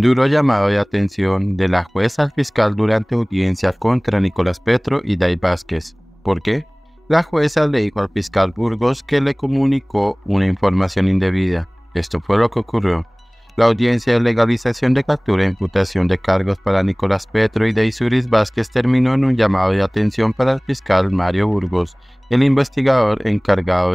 Duro llamado de atención de la jueza al fiscal durante audiencia contra Nicolás Petro y Day Vázquez. ¿Por qué? La jueza le dijo al fiscal Burgos que le comunicó una información indebida. Esto fue lo que ocurrió. La audiencia de legalización de captura e imputación de cargos para Nicolás Petro y Deisuris Vázquez terminó en un llamado de atención para el fiscal Mario Burgos, el investigador encargado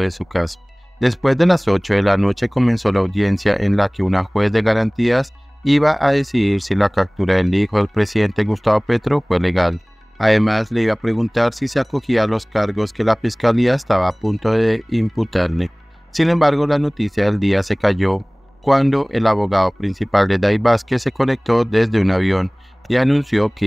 de su caso. Después de las 8 de la noche comenzó la audiencia en la que una juez de garantías iba a decidir si la captura del hijo del presidente Gustavo Petro fue legal. Además, le iba a preguntar si se acogía a los cargos que la fiscalía estaba a punto de imputarle. Sin embargo, la noticia del día se cayó cuando el abogado principal de Day Vázquez se conectó desde un avión y anunció que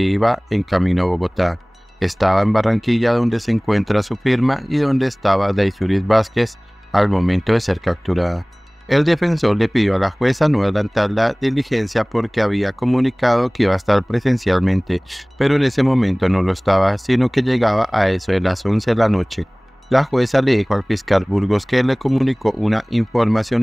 iba en camino a Bogotá. Estaba en Barranquilla donde se encuentra su firma y donde estaba Daisuris Vázquez al momento de ser capturada. El defensor le pidió a la jueza no adelantar la diligencia porque había comunicado que iba a estar presencialmente, pero en ese momento no lo estaba, sino que llegaba a eso de las 11 de la noche. La jueza le dijo al fiscal Burgos que le comunicó una información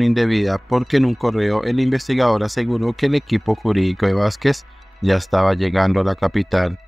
indebida porque en un correo el investigador aseguró que el equipo jurídico de Vázquez ya estaba llegando a la capital.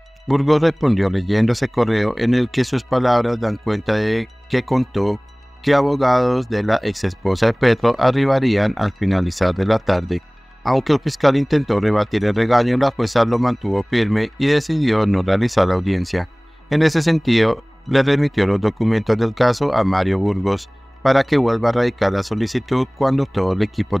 Burgos respondió leyendo ese correo en el que sus palabras dan cuenta de que contó que abogados de la ex esposa de Petro arribarían al finalizar de la tarde. Aunque el fiscal intentó rebatir el regaño, la jueza lo mantuvo firme y decidió no realizar la audiencia. En ese sentido, le remitió los documentos del caso a Mario Burgos para que vuelva a radicar la solicitud cuando todo el equipo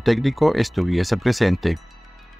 técnico estuviese presente.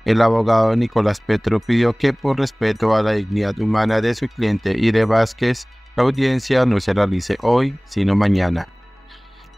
El abogado Nicolás Petro pidió que por respeto a la dignidad humana de su cliente de Vázquez, la audiencia no se realice hoy, sino mañana.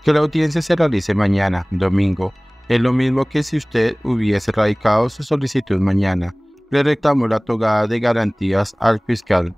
Que la audiencia se realice mañana, domingo, es lo mismo que si usted hubiese radicado su solicitud mañana. Le reclamó la togada de garantías al fiscal.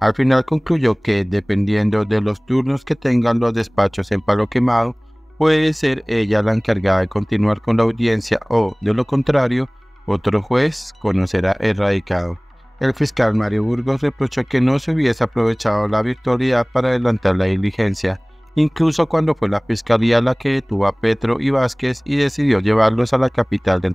Al final concluyó que, dependiendo de los turnos que tengan los despachos en palo quemado, puede ser ella la encargada de continuar con la audiencia o, de lo contrario, otro juez conocerá el radicado. El fiscal Mario Burgos reprochó que no se hubiese aprovechado la virtualidad para adelantar la diligencia, incluso cuando fue la fiscalía la que detuvo a Petro y Vázquez y decidió llevarlos a la capital del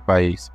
país.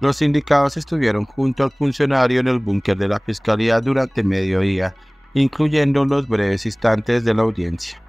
Los sindicados estuvieron junto al funcionario en el búnker de la fiscalía durante mediodía, incluyendo los breves instantes de la audiencia.